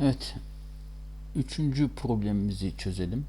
Evet. Üçüncü problemimizi çözelim.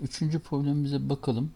Üçüncü problemimize bakalım.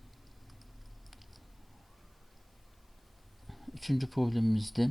Üçüncü problemimizde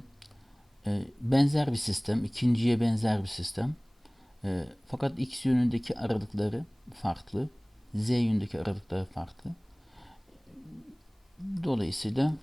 e, benzer bir sistem, ikinciye benzer bir sistem. E, fakat x yönündeki aralıkları farklı, z yönündeki aralıkları farklı. Dolayısıyla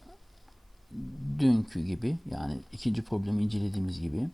dünkü gibi yani ikinci problemi incelediğimiz gibi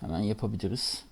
hemen yapabiliriz.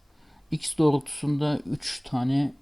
X doğrultusunda 3 tane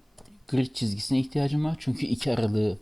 grid çizgisine ihtiyacım var. Çünkü iki aralığı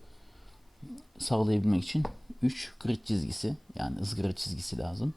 sağlayabilmek için 3 grid çizgisi yani ızgara çizgisi lazım.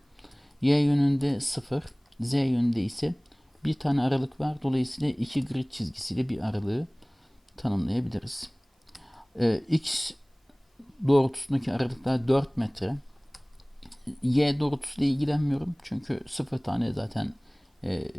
Y yönünde 0, Z yönünde ise bir tane aralık var. Dolayısıyla iki grid çizgisiyle bir aralığı tanımlayabiliriz. Ee, X doğrultusundaki aralıklar 4 metre. Y doğrultusuyla ilgilenmiyorum. Çünkü 0 tane zaten e,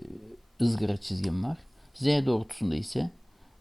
ızgara çizgim var. Z doğrultusunda ise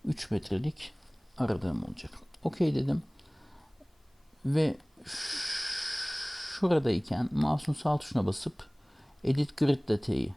3 metrelik aralığım olacak. Okey dedim. Ve şuradayken mouse'un sağ tuşuna basıp Edit Grid Data'yı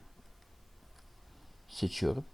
seçiyorum.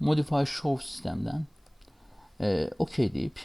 Modify Show sistemden e, OK deyip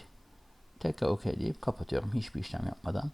tekrar OK deyip kapatıyorum hiçbir işlem yapmadan.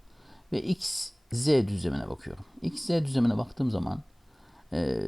Ve X, Z düzlemine bakıyorum. X, Z düzlemine baktığım zaman e,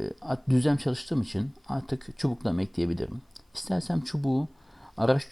düzlem çalıştığım için artık çubukla ekleyebilirim. İstersem çubuğu araç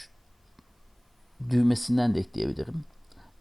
düğmesinden de ekleyebilirim.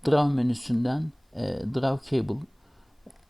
Draw menüsünden e, Draw Cable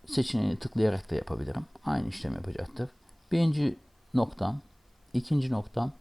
seçeneğini tıklayarak da yapabilirim. Aynı işlem yapacaktır. Birinci noktam, ikinci noktam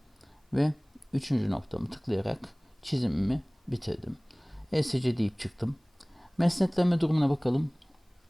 ve üçüncü noktamı tıklayarak çizimimi bitirdim. ESC deyip çıktım. Mesnetlenme durumuna bakalım.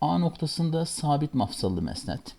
A noktasında sabit mafsallı mesnet.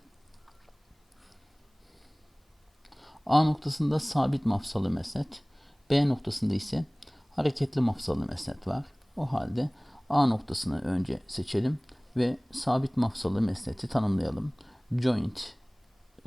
A noktasında sabit mafsalı mesnet. B noktasında ise hareketli mafsalı mesnet var. O halde A noktasını önce seçelim ve sabit mafsalı mesneti tanımlayalım. Joint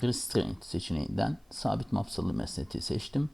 Restraint seçeneğinden sabit mafsalı mesneti seçtim.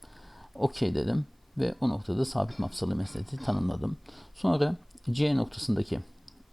OK dedim ve o noktada sabit mafsalı mesneti tanımladım. Sonra C noktasındaki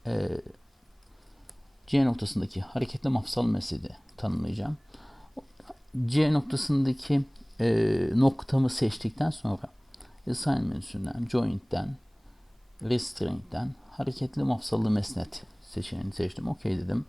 e, C noktasındaki hareketli mafsal mesneti tanımlayacağım. C noktasındaki e, noktamı seçtikten sonra Assign menüsünden, Joint'ten, Restraint'ten hareketli mafsallı mesnet seçeneğini seçtim. OK dedim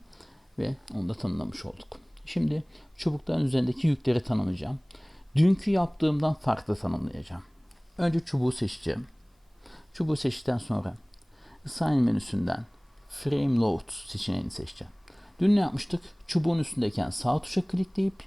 ve onu da tanımlamış olduk. Şimdi çubukların üzerindeki yükleri tanımlayacağım. Dünkü yaptığımdan farklı tanımlayacağım. Önce çubuğu seçeceğim. Çubuğu seçtikten sonra Assign menüsünden Frame Load seçeneğini seçeceğim. Dün ne yapmıştık? Çubuğun üstündeyken sağ tuşa klikleyip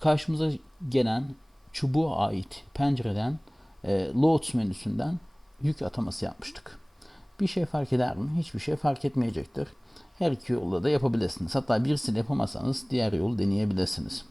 karşımıza gelen çubuğa ait pencereden e, Loads menüsünden yük ataması yapmıştık. Bir şey fark eder mi? Hiçbir şey fark etmeyecektir. Her iki yolla da yapabilirsiniz. Hatta birisini yapamazsanız diğer yolu deneyebilirsiniz.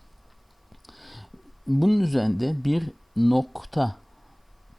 Bunun üzerinde bir nokta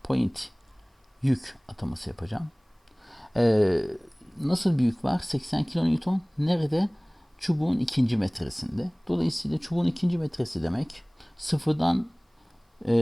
point yük ataması yapacağım. Ee, nasıl bir yük var? 80 kilonewton. Nerede? Çubuğun ikinci metresinde. Dolayısıyla çubuğun ikinci metresi demek sıfırdan e,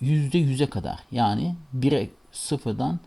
yüzde yüze kadar yani bire sıfırdan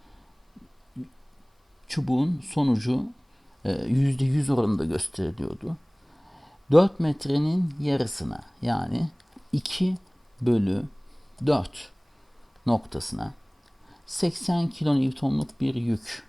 çubuğun sonucu e, yüzde yüz oranında gösteriliyordu. 4 metrenin yarısına yani 2 bölü 4 noktasına 80 kilonewtonluk bir yük.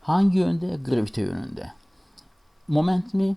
Hangi yönde? Gravite yönünde. Moment mi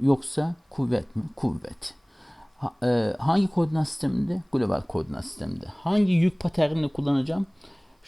yoksa kuvvet mi? Kuvvet. E, hangi koordinat sisteminde? Global koordinat sisteminde. Hangi yük paternini kullanacağım?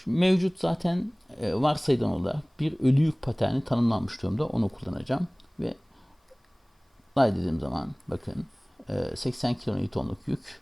Mevcut zaten e, varsayılan olarak bir ölü yük paterni tanımlanmış durumda. Onu kullanacağım ve lay dediğim zaman bakın e, 80 kilonewtonluk yük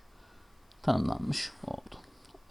tanımlanmış oldu.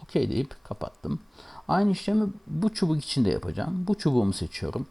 OK deyip kapattım. Aynı işlemi bu çubuk için de yapacağım. Bu çubuğumu seçiyorum.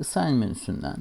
Assign menüsünden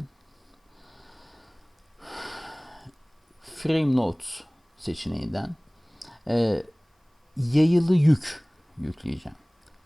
Frame Notes seçeneğinden e, yayılı yük yükleyeceğim.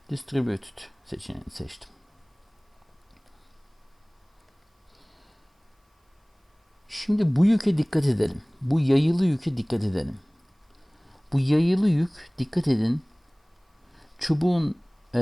Distributed seçeneğini seçtim. Şimdi bu yüke dikkat edelim. Bu yayılı yüke dikkat edelim. Bu yayılı yük dikkat edin çubuğun e,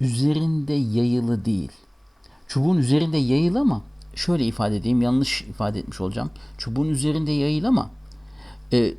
üzerinde yayılı değil. Çubuğun üzerinde yayılı ama şöyle ifade edeyim. Yanlış ifade etmiş olacağım. Çubuğun üzerinde yayılı ama e,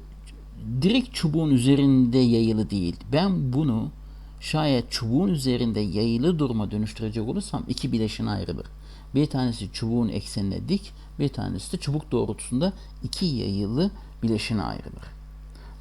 direkt çubuğun üzerinde yayılı değil. Ben bunu şayet çubuğun üzerinde yayılı duruma dönüştürecek olursam iki bileşine ayrılır. Bir tanesi çubuğun eksenine dik, bir tanesi de çubuk doğrultusunda iki yayılı bileşine ayrılır.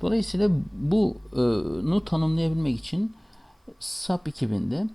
Dolayısıyla bunu tanımlayabilmek için SAP 2000'de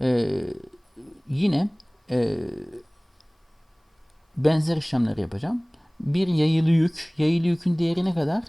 e, yine e, benzer işlemler yapacağım. Bir yayılı yük, yayılı yükün değeri ne kadar?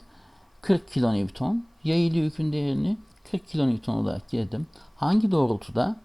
40 kilonewton. Yayılı yükün değerini 40 kilonewton olarak girdim. Hangi doğrultuda?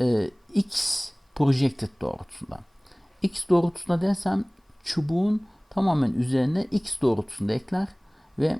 E, X projected doğrultusunda. X doğrultusunda dersem çubuğun tamamen üzerine X doğrultusunda ekler ve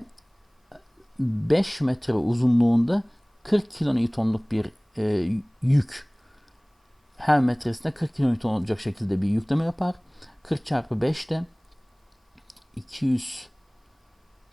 5 metre uzunluğunda 40 kilonewtonluk bir e, yük her metresinde 40 kilonewton olacak şekilde bir yükleme yapar. 40 çarpı 5 de 200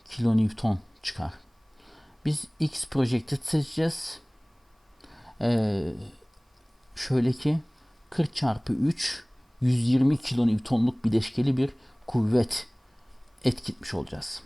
kilonewton çıkar. Biz X projected seçeceğiz. Ee, şöyle ki 40 çarpı 3 120 kilonewtonluk bileşkeli bir kuvvet etkitmiş olacağız.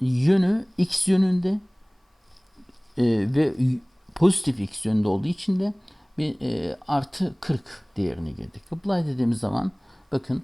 Yönü X yönünde e, ve pozitif X yönünde olduğu için de bir e, artı 40 değerini girdik. Apply dediğimiz zaman bakın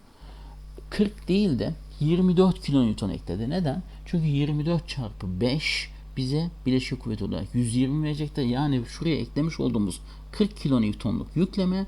40 değil de 24 kilonewton ekledi. Neden? Çünkü 24 çarpı 5 bize bileşik kuvvet olarak 120 verecektir. Yani şuraya eklemiş olduğumuz 40 kilonewtonluk yükleme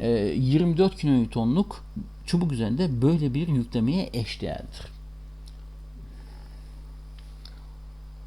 24 kilonewtonluk çubuk üzerinde böyle bir yüklemeye eşdeğerdir.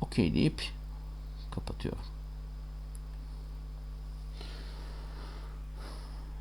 Okey deyip kapatıyorum.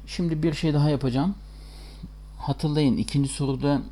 Şimdi bir şey daha yapacağım. Hatırlayın ikinci soruda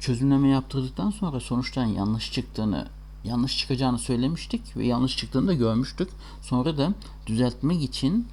çözümleme yaptırdıktan sonra sonuçtan yanlış çıktığını, yanlış çıkacağını söylemiştik ve yanlış çıktığını da görmüştük. Sonra da düzeltmek için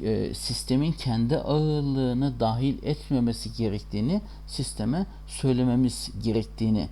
e, sistemin kendi ağırlığını dahil etmemesi gerektiğini sisteme söylememiz gerektiğini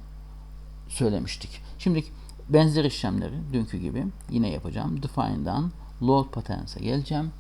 söylemiştik. Şimdi benzer işlemleri dünkü gibi yine yapacağım. Define'dan load patterns'e geleceğim.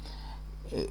E,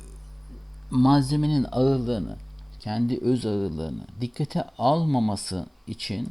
malzemenin ağırlığını, kendi öz ağırlığını dikkate almaması için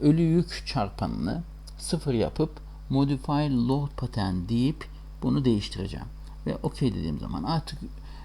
ölü yük çarpanını sıfır yapıp modify load pattern deyip bunu değiştireceğim. Ve OK dediğim zaman artık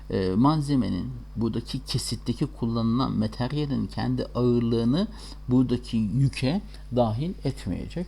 e, malzemenin buradaki kesitteki kullanılan materyalin kendi ağırlığını buradaki yüke dahil etmeyecek.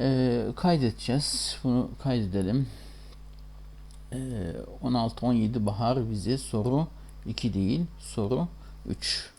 E, kaydedeceğiz. Bunu kaydedelim. 16-17 ee, bahar vize soru 2 değil soru 3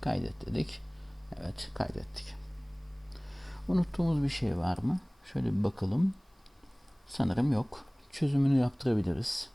kaydet dedik. Evet kaydettik. Unuttuğumuz bir şey var mı? Şöyle bir bakalım. Sanırım yok. Çözümünü yaptırabiliriz.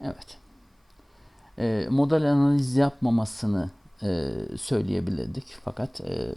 Evet e, model analiz yapmamasını e, söyleyebilirdik. Fakat e,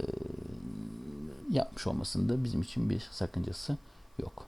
yapmış olmasında bizim için bir sakıncası yok.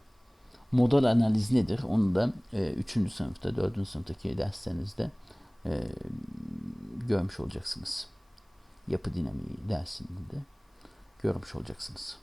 Model analiz nedir? Onu da e, 3. sınıfta, 4. sınıftaki derslerinizde e, görmüş olacaksınız. Yapı dinamiği dersinde de görmüş olacaksınız.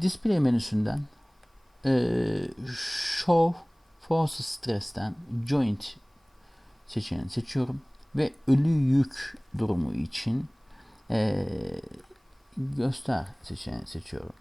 Display menüsünden e, Show Force Stress'ten Joint seçeneğini seçiyorum ve ölü yük durumu için e, göster seçeneğini seçiyorum.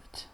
Evet.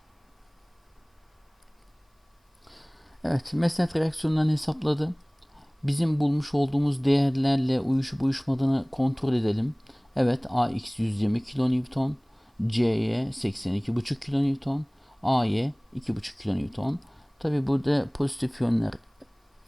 Evet, mesnet reaksiyonlarını hesapladı. Bizim bulmuş olduğumuz değerlerle uyuşup uyuşmadığını kontrol edelim. Evet, AX 120 kN, CY 82,5 kN, AY 2,5 kN. Tabi burada pozitif yönler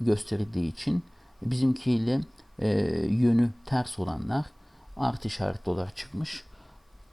gösterildiği için bizimkiyle e, yönü ters olanlar artı işaretli olarak çıkmış.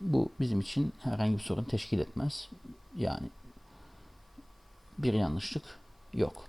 Bu bizim için herhangi bir sorun teşkil etmez. Yani bir yanlışlık yok.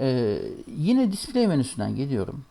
Ee, yine display menüsünden geliyorum.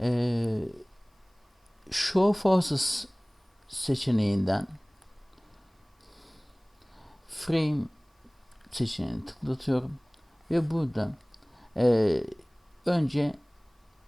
Ee, Show Forces seçeneğinden Frame seçeneğini tıklatıyorum. Ve burada e, önce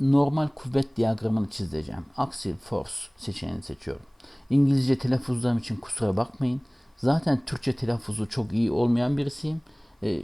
normal kuvvet diyagramını çizeceğim. Axial force seçeneğini seçiyorum. İngilizce telaffuzlarım için kusura bakmayın. Zaten Türkçe telaffuzu çok iyi olmayan birisiyim. Ee,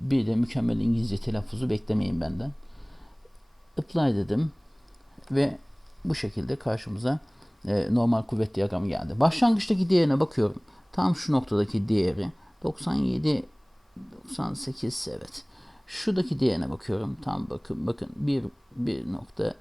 bir de mükemmel İngilizce telaffuzu beklemeyin benden. Apply dedim ve bu şekilde karşımıza e, normal kuvvet diyagramı geldi. Başlangıçtaki değerine bakıyorum. Tam şu noktadaki değeri 97 98 evet. Şuradaki değerine bakıyorum. Tam bakın bakın bir bir nokta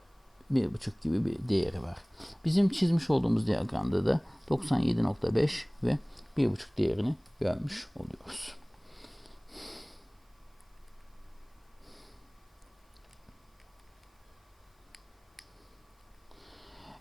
bir buçuk gibi bir değeri var. Bizim çizmiş olduğumuz diyagramda da 97.5 ve bir buçuk değerini görmüş oluyoruz.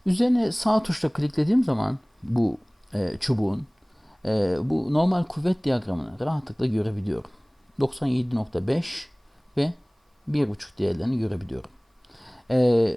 Üzerine sağ tuşla kliklediğim zaman bu e, çubuğun e, bu normal kuvvet diyagramını rahatlıkla görebiliyorum. 97.5 ve 1.5 değerlerini görebiliyorum. E,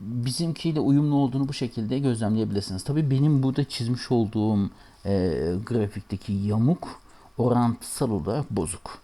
bizimkiyle uyumlu olduğunu bu şekilde gözlemleyebilirsiniz. Tabii benim burada çizmiş olduğum e, grafikteki yamuk orantısal olarak bozuk.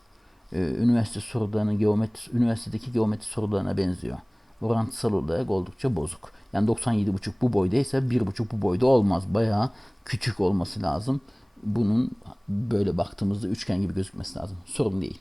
E, üniversite sorularının geometri, üniversitedeki geometri sorularına benziyor. Orantısal olarak oldukça bozuk. Yani 97,5 bu boydaysa 1,5 bu boyda olmaz. Bayağı küçük olması lazım. Bunun böyle baktığımızda üçgen gibi gözükmesi lazım. Sorun değil.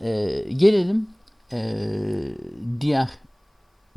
Ee, gelelim ee, diğer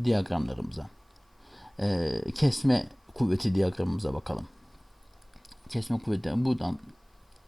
diyagramlarımıza. Ee, kesme kuvveti diyagramımıza bakalım. Kesme kuvveti buradan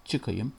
çıkayım.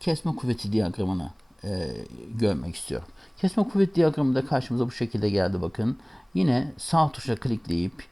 Kesme kuvveti diyagramını e, görmek istiyorum. Kesme kuvvet diyagramı da karşımıza bu şekilde geldi bakın. Yine sağ tuşa klikleyip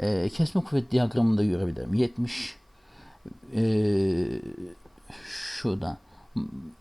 e, kesme kuvvet diyagramını da görebilirim. 70 e, şurada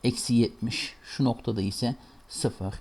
eksi 70 şu noktada ise 0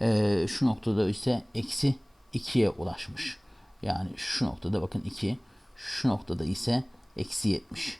e, şu noktada ise eksi 2'ye ulaşmış. Yani şu noktada bakın 2 şu noktada ise eksi 70.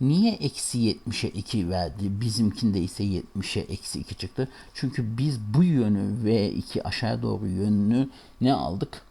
Niye eksi 70'e 2 verdi? Bizimkinde ise 70'e eksi 2 çıktı. Çünkü biz bu yönü V2 aşağıya doğru yönünü ne aldık?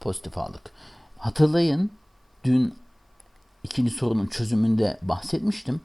Pozitif aldık. Hatırlayın dün ikinci sorunun çözümünde bahsetmiştim.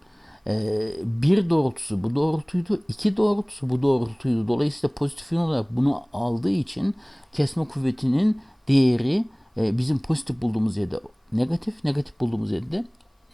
Ee, bir doğrultusu bu doğrultuydu, iki doğrultusu bu doğrultuydu. Dolayısıyla pozitif yön olarak bunu aldığı için kesme kuvvetinin değeri e, bizim pozitif bulduğumuz yerde negatif, negatif bulduğumuz yerde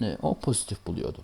e, o pozitif buluyordu.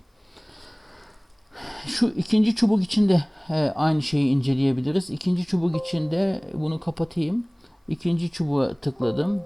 Şu ikinci çubuk içinde e, aynı şeyi inceleyebiliriz. İkinci çubuk içinde bunu kapatayım. İkinci çubuğa tıkladım.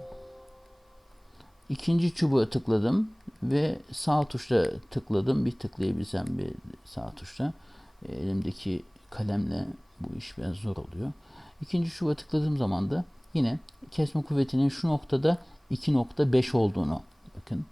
İkinci çubuğa tıkladım ve sağ tuşla tıkladım. Bir tıklayabilsem bir sağ tuşla. E, elimdeki kalemle bu iş biraz zor oluyor. İkinci çubuğa tıkladığım zaman da yine kesme kuvvetinin şu noktada 2.5 olduğunu bakın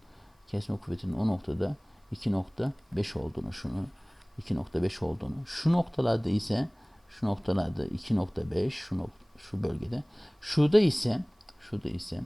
kesme kuvvetinin o noktada 2.5 olduğunu şunu 2.5 olduğunu şu noktalarda ise şu noktalarda 2.5 şu nok şu bölgede şurada ise şurada ise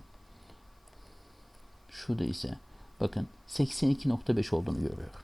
şurada ise bakın 82.5 olduğunu görüyorum.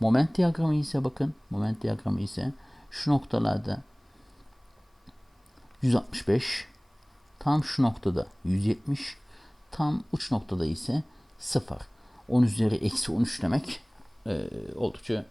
Moment diyagramı ise bakın moment diyagramı ise şu noktalarda 165 tam şu noktada 170 tam uç noktada ise 0. 10 üzeri eksi 13 demek e, oldukça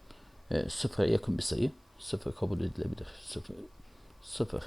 e, sıfıra yakın bir sayı. 0 kabul edilebilir. 0, 0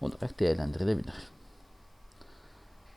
olarak değerlendirilebilir.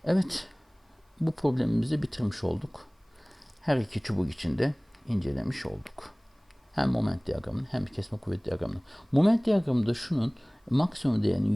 Evet, bu problemimizi bitirmiş olduk. Her iki çubuk içinde incelemiş olduk. Hem moment diyagramını hem kesme kuvvet diyagramını. Moment diyagramında şunun maksimum değerini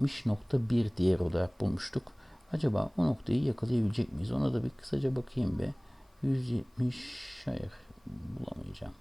170.1 değer olarak bulmuştuk. Acaba o noktayı yakalayabilecek miyiz? Ona da bir kısaca bakayım be. 170 hayır bulamayacağım.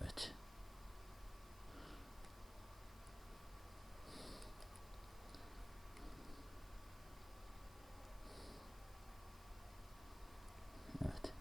Evet. Evet.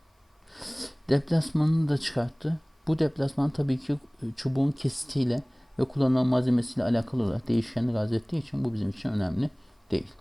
Deplasmanını da çıkarttı. Bu deplasman tabii ki çubuğun kesitiyle ve kullanılan malzemesiyle alakalı olarak değişkenlik arz ettiği için bu bizim için önemli değil.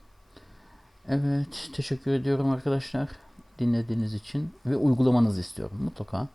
Evet, teşekkür ediyorum arkadaşlar dinlediğiniz için ve uygulamanızı istiyorum. Mutlaka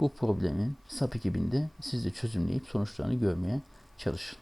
bu problemin SAP ekibinde siz de çözümleyip sonuçlarını görmeye çalışın.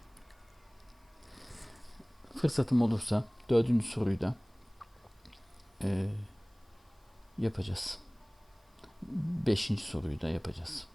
Fırsatım olursa dördüncü soruyu da e, yapacağız. Beşinci soruyu da yapacağız.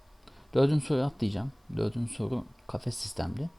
Dördüncü soruyu atlayacağım. Dördüncü soru kafes sistemli.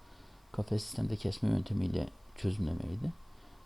kafes sistemde kesme yöntemiyle çözümlemeydi.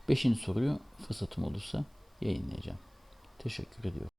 Beşinci soruyu fırsatım olursa yayınlayacağım. Teşekkür ediyorum.